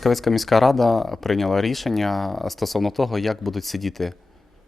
Трускавецька міська рада прийняла рішення стосовно того, як будуть сидіти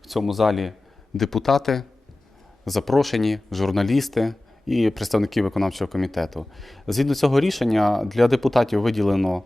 в цьому залі депутати, запрошені, журналісти і представники виконавчого комітету. Згідно цього рішення, для депутатів виділено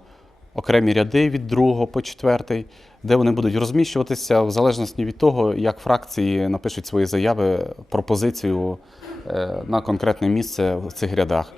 окремі ряди від 2 по 4, де вони будуть розміщуватися в залежності від того, як фракції напишуть свої заяви, пропозицію е, на конкретне місце в цих рядах.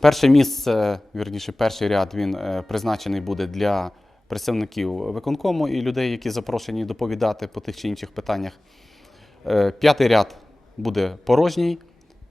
Перше місце, вірніше, перший ряд він е, призначений буде для представників виконкому і людей, які запрошені доповідати по тих чи інших питаннях. Е, П'ятий ряд буде порожній.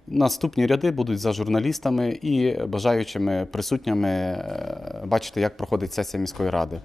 Наступні ряди будуть за журналістами і бажаючими присутніми е, бачити, як проходить сесія міської ради.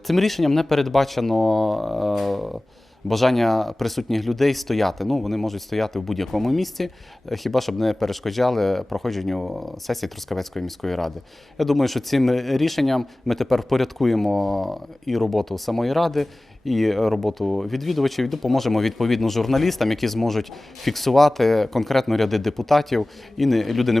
Цим рішенням не передбачено бажання присутніх людей стояти. Ну, вони можуть стояти в будь-якому місці, е, хіба щоб не перешкоджали проходженню сесії Трускавецької міської ради. Я думаю, що цим рішенням ми тепер впорядкуємо і роботу самої ради, і роботу відвідувачів, і допоможемо відповідно журналістам, які зможуть фіксувати конкретно ряди депутатів, і не, люди не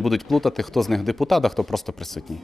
будуть плутати, хто з них депутат, а хто просто присутній.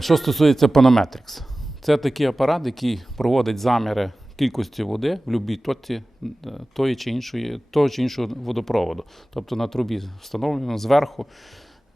Що стосується Panometrics, це такий апарат, який проводить заміри кількості води в будь-якій точці е, тої чи іншої, того чи іншого водопроводу. Тобто на трубі встановлено зверху.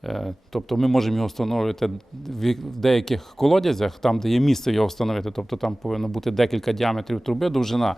Е, Тобто ми можемо його встановлювати в деяких колодязях, там, де є місце його встановити. Тобто там повинно бути декілька діаметрів труби, довжина,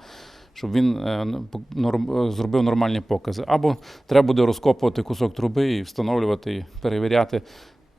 щоб він е, зробив нормальні покази. Або треба буде розкопувати кусок труби і встановлювати, і перевіряти е,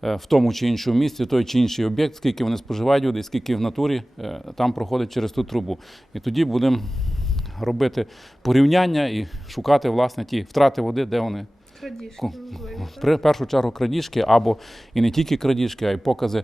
в тому чи іншому місці той чи інший об'єкт, скільки вони споживають води, скільки в натурі е, там проходить через ту трубу. І тоді будемо робити порівняння і шукати власне ті втрати води, де вони Крадіжки, при першу чергу крадіжки, або і не тільки крадіжки, а й покази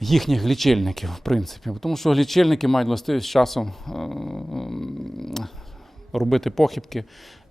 їхніх лічильників, в принципі. Тому що лічильники мають властивість з часом е, робити похибки, е,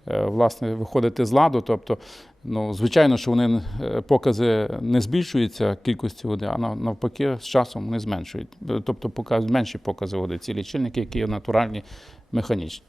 власне, виходити з ладу. Тобто, ну, звичайно, що вони е, покази не збільшуються кількості води, а навпаки, з часом вони зменшують. Е, Тобто показують менші покази води, ці лічильники, які є натуральні, механічні.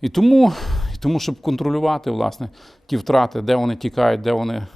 І тому, і тому, щоб контролювати власне ті втрати, де вони тікають, де вони е,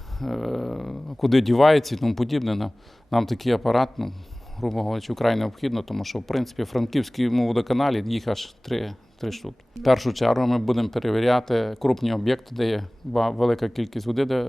куди діваються і тому подібне, нам, нам такий апарат, ну, грубо говорячи, вкрай необхідно, тому що в принципі в Франківському водоканалі їх аж три, три штуки. В першу чергу ми будемо перевіряти крупні об'єкти, де є велика кількість води, де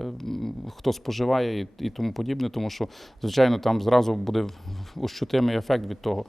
хто споживає і, і тому подібне, тому що, звичайно, там зразу буде ощутимий ефект від того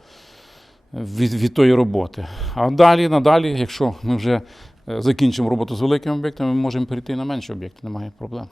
від, від тої роботи. А далі, надалі, якщо ми вже е, закінчимо роботу з великими об'єктами, ми можемо перейти на менші об'єкти, немає проблем.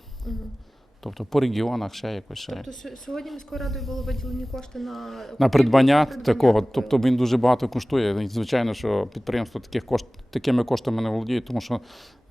Тобто по регіонах ще якось ще. Тобто сьогодні міською радою були виділені кошти на На придбання придбання такого, тобто він дуже багато коштує. Звичайно, що підприємство таких кошт, такими коштами не володіє, тому що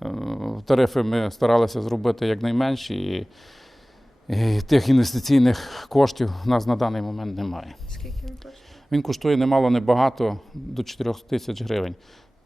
е, тарифи ми старалися зробити якнайменші, і, і тих інвестиційних коштів у нас на даний момент немає. Скільки він коштує? Він коштує немало небагато до 4 тисяч гривень.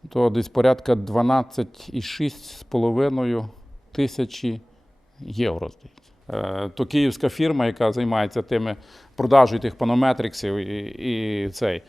То десь порядка 12,6,5 тисячі євро. Е, То київська фірма, яка займається тими продажею тих панометриксів і, і цей.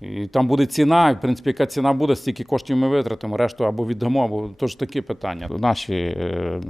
І там буде ціна, і, в принципі, яка ціна буде, стільки коштів ми витратимо, решту або віддамо, або тож такі питання. Наші е,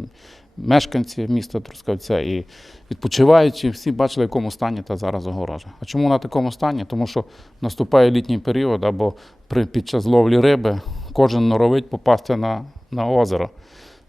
мешканці міста Трускавця і відпочиваючі, всі бачили, в якому стані та зараз огорожа. А чому на такому стані? Тому що наступає літній період або при, під час ловлі риби кожен норовить попасти на, на озеро.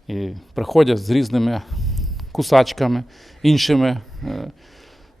І приходять з різними кусачками, іншими е,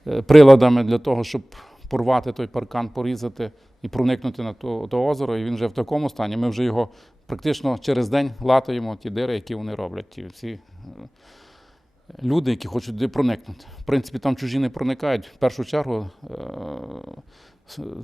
е, приладами для того, щоб порвати той паркан, порізати і проникнути на то, то озеро. І він вже в такому стані. Ми вже його практично через день латаємо ті дири, які вони роблять. Ті всі е, люди, які хочуть туди проникнути. В принципі, там чужі не проникають. В першу чергу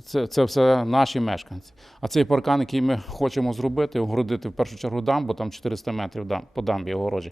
це, це все наші мешканці. А цей паркан, який ми хочемо зробити, огородити в першу чергу дамбу, там 400 метрів дам, по дамбі огорожі.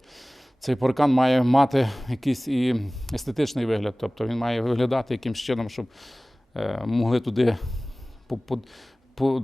Цей паркан має мати якийсь і естетичний вигляд, тобто він має виглядати якимось чином, щоб е, могли туди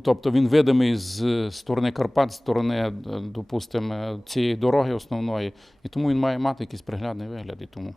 тобто він видимий з сторони Карпат, з сторони, е, допустимо, цієї дороги основної, і тому він має мати якийсь приглядний вигляд. І тому,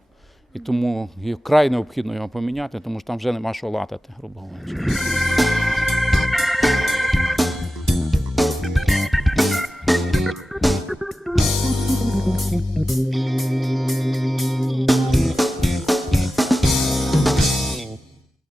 І тому край необхідно його поміняти, тому що там вже нема що латати, грубо говоря.